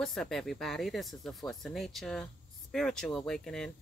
What's up, everybody? This is the Force of Nature Spiritual Awakening,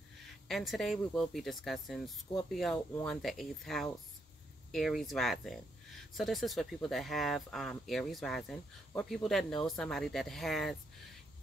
and today we will be discussing Scorpio on the eighth house, Aries rising. So, this is for people that have um, Aries rising or people that know somebody that has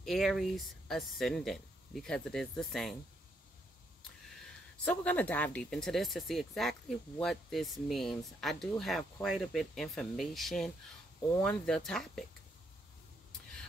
Aries ascendant because it is the same. So, we're going to dive deep into this to see exactly what this means. I do have quite a bit of information on the topic.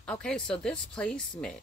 Okay, so this placement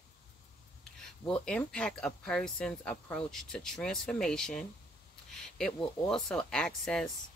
will impact a person's approach to transformation. It will also access,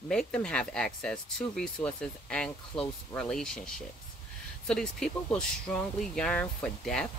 make them have access to resources and close relationships. So these people will strongly yearn for depth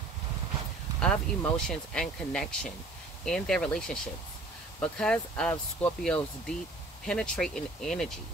of emotions and connection in their relationships because of Scorpio's deep penetrating energy.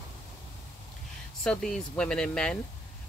So these women and men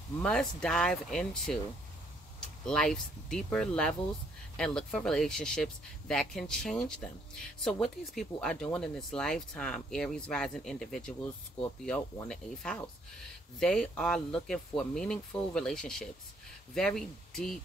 must dive into life's deeper levels and look for relationships that can change them. So, what these people are doing in this lifetime, Aries rising individuals, Scorpio on the eighth house, they are looking for meaningful relationships, very deep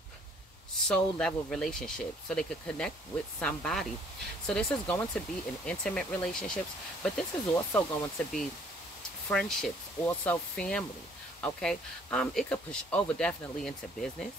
soul level relationships so they could connect with somebody. So, this is going to be an intimate relationships, but this is also going to be friendships, also family. Okay, um, it could push over definitely into business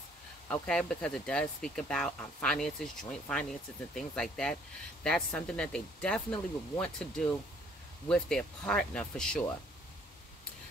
okay? Because it does speak about um, finances joint finances and things like that. That's something that they definitely would want to do with their partner for sure.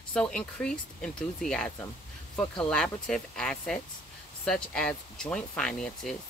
So increased enthusiasm for collaborative assets such as joint finances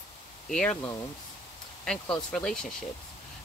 heirlooms and close relationships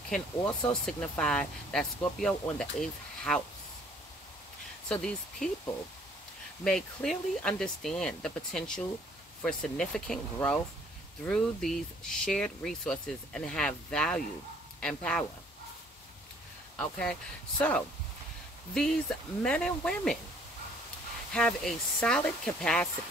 can also signify that scorpio on the eighth house. So these people may clearly understand the potential for significant growth through these shared resources and have value and power. Okay, so these men and women have a solid capacity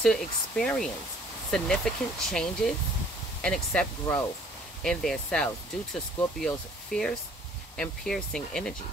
to experience significant changes and accept growth in their selves due to Scorpio's fierce and piercing energy.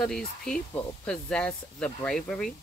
So these people possess the bravery,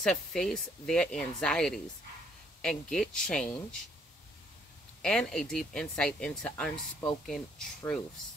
to face their anxieties and get change and a deep insight into unspoken truths.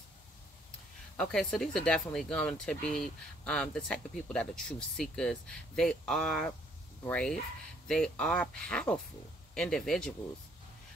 Okay, so these are definitely going to be um, the type of people that are truth seekers. They are brave, they are powerful individuals.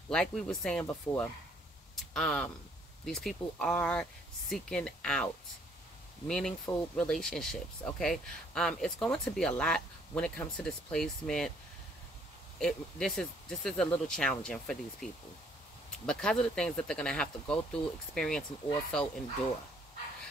Like we were saying before, um, these people are seeking out meaningful relationships. Okay, um, it's going to be a lot when it comes to this placement. It this is this is a little challenging for these people because of the things that they're going to have to go through, experience, and also endure.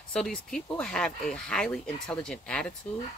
So these people have a highly intelligent attitude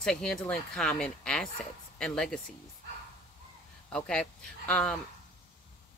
to handling common assets and legacies. Okay, um,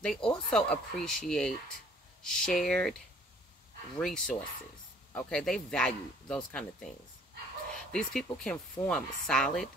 they also appreciate shared resources Okay, they value those kind of things. These people can form solid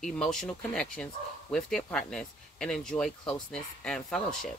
emotional connections with their partners and enjoy closeness and fellowship.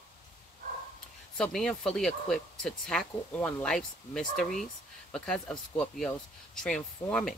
So, being fully equipped to tackle on life's mysteries because of Scorpio's transforming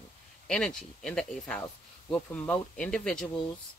energy in the eighth house will promote individuals'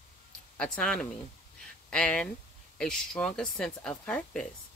autonomy and a stronger sense of purpose.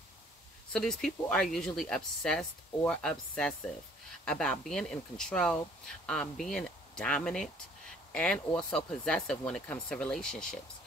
So, these people are usually obsessed or obsessive about being in control, um, being dominant, and also possessive when it comes to relationships.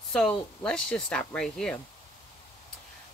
So let's just stop right here.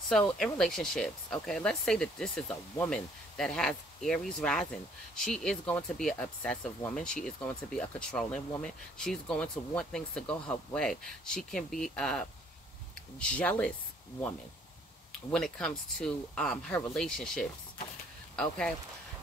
So in relationships, okay, let's say that this is a woman that has Aries rising. She is going to be an obsessive woman. She is going to be a controlling woman. She's going to want things to go her way. She can be a jealous woman when it comes to um, her relationships. Okay,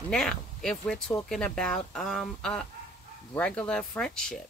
now, if we're talking about um, a regular friendship,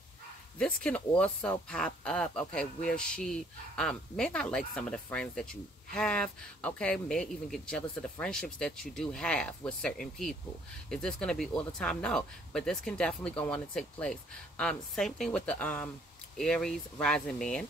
this can also pop up, okay, where she um, may not like some of the friends that you have, okay, may even get jealous of the friendships that you do have with certain people. Is this going to be all the time? No, but this can definitely go on and take place. Um, same thing with the um, Aries rising man,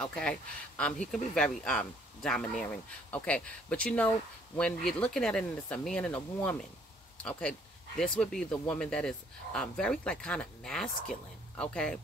okay, um, he can be very um, domineering. Okay. But you know, when you're looking at it and it's a man and a woman, okay, this would be the woman that is um, very like kind of masculine. Okay.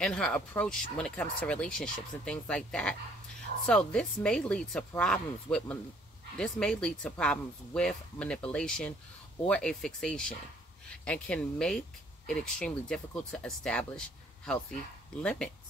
and her approach when it comes to relationships and things like that. So this may lead to problems with this may lead to problems with manipulation or a fixation and can make it extremely difficult to establish healthy limits.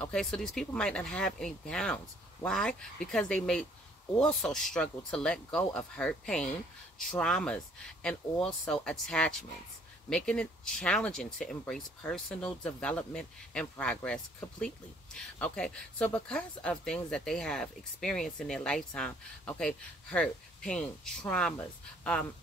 Okay, so these people might not have any bounds. Why? Because they may also struggle to let go of hurt, pain, traumas, and also attachments, making it challenging to embrace personal development and progress completely. Okay, so because of things that they have experienced in their lifetime, okay, hurt, pain, traumas, um,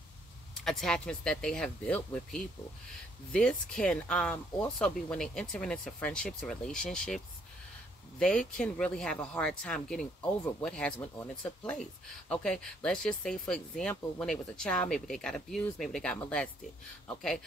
attachments that they have built with people. This can um, also be when they enter into friendships or relationships they can really have a hard time getting over what has went on and took place. Okay, let's just say, for example, when they was a child, maybe they got abused, maybe they got molested. Okay,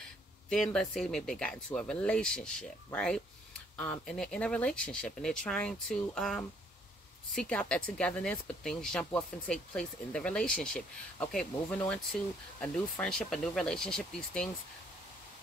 then let's say maybe they got into a relationship, right? Um, and they're in a relationship and they're trying to um, seek out that togetherness, but things jump off and take place in the relationship. Okay, moving on to a new friendship, a new relationship. These things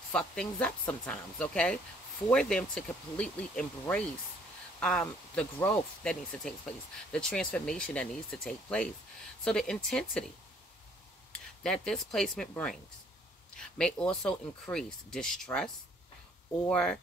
fuck things up sometimes. Okay, for them to completely embrace um, the growth that needs to take place, the transformation that needs to take place. So the intensity that this placement brings may also increase distrust or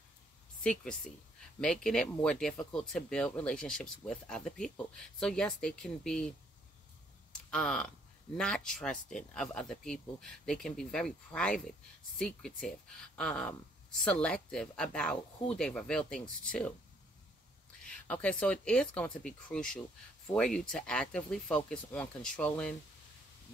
secrecy, making it more difficult to build relationships with other people. So yes, they can be um, not trusting of other people. They can be very private, secretive, um, selective about who they reveal things to. Okay, so it is going to be crucial for you to actively focus on controlling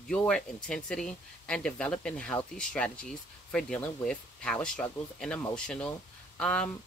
your intensity and developing healthy strategies for dealing with power struggles and emotional um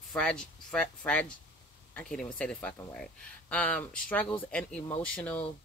frag frag, frag I can't even say the fucking word. Um struggles and emotional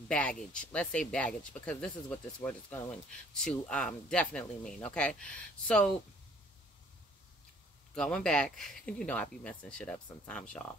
baggage. Let's say baggage because this is what this word is going to um definitely mean, okay? So going back, and you know I be messing shit up sometimes, y'all.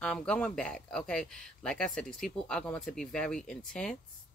Um, going back, okay. Like I said, these people are going to be very intense,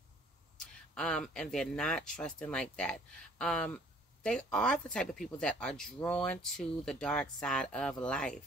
um, and they're not trusting like that. Um, they are the type of people that are drawn to the dark side of life,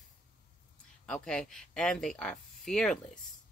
okay, and they are fearless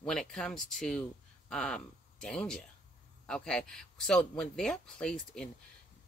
when it comes to um danger, okay. So when they're placed in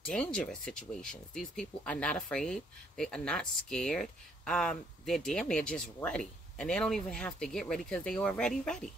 dangerous situations. These people are not afraid. They are not scared. Um, they're damn near just ready. And they don't even have to get ready because they are already ready.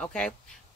Okay?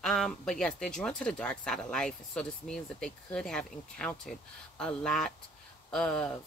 Um, but yes, they're drawn to the dark side of life. So this means that they could have encountered a lot of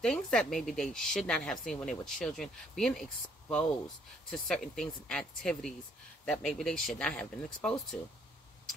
things that maybe they should not have seen when they were children, being exposed to certain things and activities that maybe they should not have been exposed to.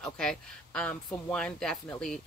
Okay? Um, one, definitely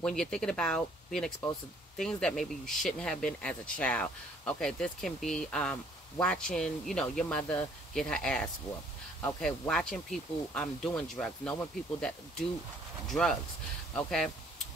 when you're thinking about being exposed to things that maybe you shouldn't have been as a child. Okay, this can be um, watching, you know, your mother get her ass whooped. Okay, watching people um, doing drugs, knowing people that do drugs. Okay,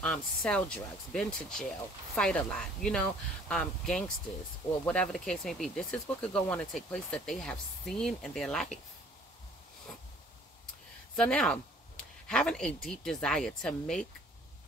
um, sell drugs, been to jail, fight a lot, you know, um, gangsters, or whatever the case may be. This is what could go on and take place that they have seen in their life. So now, having a deep desire to make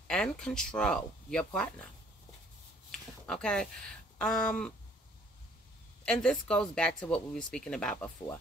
and control your partner. Okay? Um and this goes back to what we were speaking about before.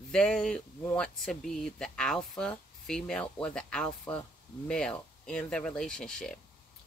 They want to be the alpha female or the alpha male in the relationship.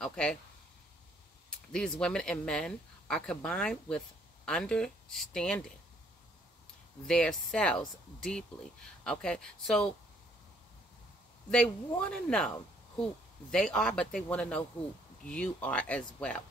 Okay? These women and men are combined with understanding their selves deeply. Okay? So they want to know who they are, but they want to know who you are as well.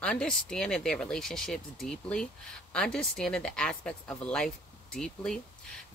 Understanding their relationships deeply, understanding the aspects of life deeply,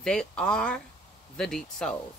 they are the deep souls.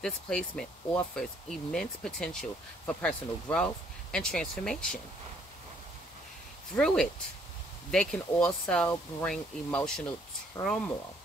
This placement offers immense potential for personal growth and transformation. Through it, they can also bring emotional turmoil.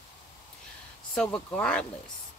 So, regardless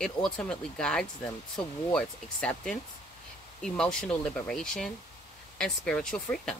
it ultimately guides them towards acceptance, emotional liberation, and spiritual freedom.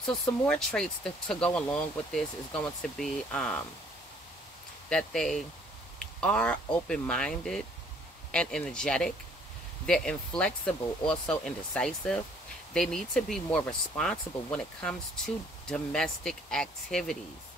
So, some more traits to, to go along with this is going to be um, that they are open minded and energetic. They're inflexible, also indecisive. They need to be more responsible when it comes to domestic activities.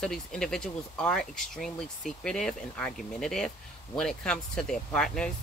So these individuals are extremely secretive and argumentative when it comes to their partners,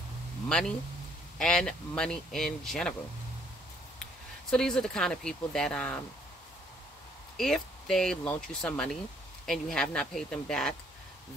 money, and money in general. So these are the kind of people that um if they loaned you some money and you have not paid them back,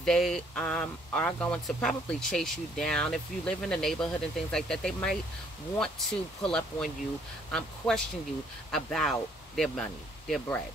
they um, are going to probably chase you down. If you live in a neighborhood and things like that, they might want to pull up on you, um, question you about their money, their bread.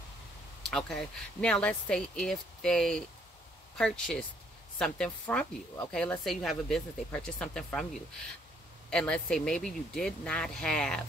Okay. Now, let's say if they purchased something from you. Okay. Let's say you have a business, they purchased something from you. And let's say maybe you did not have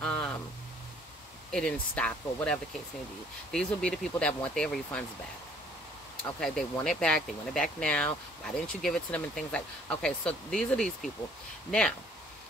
um, it in stock or whatever the case may be. These will be the people that want their refunds back. Okay, they want it back. They want it back now. Why didn't you give it to them and things like Okay, so these are these people. Now,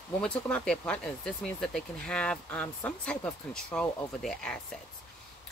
when we talk about their partners, this means that they can have um, some type of control over their assets.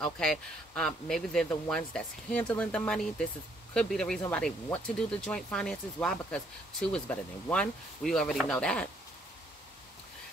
Okay, um, maybe they're the ones that's handling the money. This is could be the reason why they want to do the joint finances. Why? Because two is better than one. We already know that.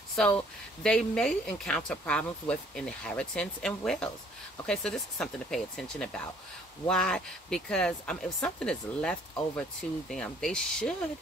So they may encounter problems with inheritance and wills. Okay, so this is something to pay attention about. Why? Because um, if something is left over to them, they should,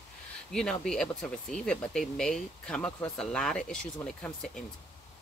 you know, be able to receive it, but they may come across a lot of issues when it comes to in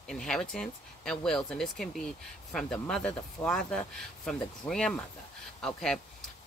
inheritance and wills. And this can be from the mother, the father, from the grandmother. Okay.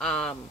Um,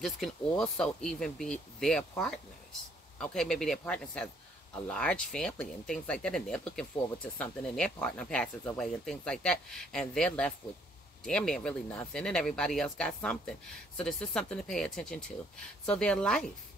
this can also even be their partners. Okay, maybe their partners have a large family and things like that, and they're looking forward to something, and their partner passes away and things like that, and they're left with damn near really nothing, and everybody else got something. So this is something to pay attention to. So their life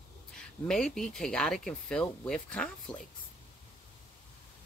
may be chaotic and filled with conflicts.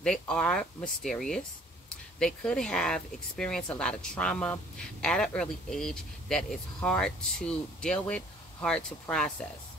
They are mysterious. They could have experienced a lot of trauma at an early age that is hard to deal with, hard to process.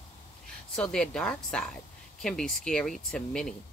So their dark side can be scary to many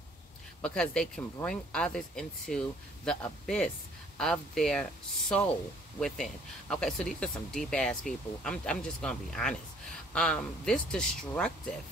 because they can bring others into the abyss of their soul within. Okay, so these are some deep ass people. I'm, I'm just going to be honest. Um, this destructive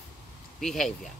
behavior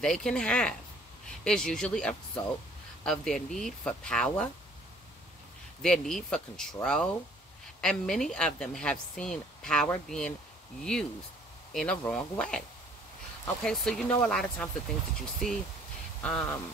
they can have is usually a result of their need for power, their need for control, and many of them have seen power being used in a wrong way. Okay, so you know a lot of times the things that you see, um,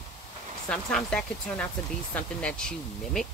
sometimes that could turn out to be something that you mimic.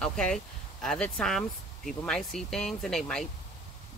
Okay, other times people might see things and they might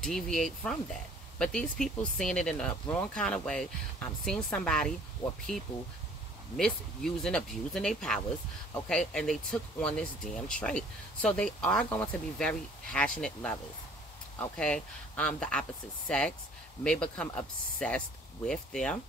deviate from that. But these people seeing it in a wrong kind of way, um, seeing somebody or people misusing, abusing their powers, okay, and they took on this damn trait. So they are going to be very passionate lovers, okay. Um, the opposite sex may become obsessed with them.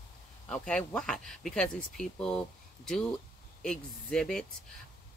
Okay, why? Because these people do exhibit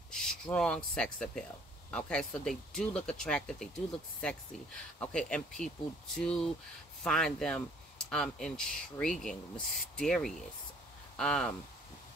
strong sex appeal. Okay, so they do look attractive, they do look sexy. Okay, and people do find them um, intriguing, mysterious, um,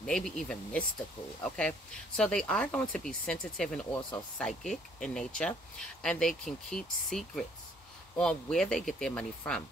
maybe even mystical. Okay, so they are going to be sensitive and also psychic in nature, and they can keep secrets on where they get their money from.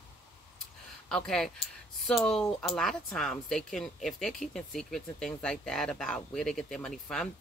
Okay, so a lot of times they can, if they're keeping secrets and things like that about where they get their money from,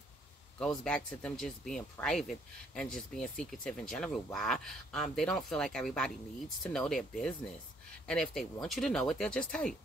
goes back to them just being private and just being secretive in general. Why? Um, they don't feel like everybody needs to know their business. And if they want you to know it, they'll just tell you.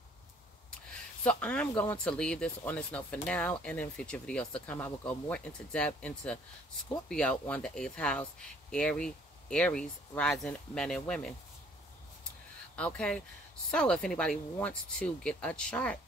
So I'm going to leave this on this note for now. And in future videos to come, I will go more into depth into Scorpio on the 8th house, Aries, Aries, rising men and women. Okay, so if anybody wants to get a chart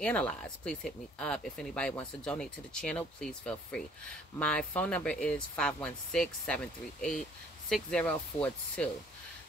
analyzed, please hit me up. If anybody wants to donate to the channel, please feel free. My phone number is 516-738-6042.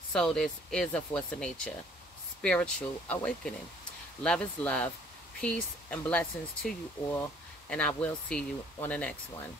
So this is a force of nature, spiritual awakening. Love is love. Peace and blessings to you all. And I will see you on the next one.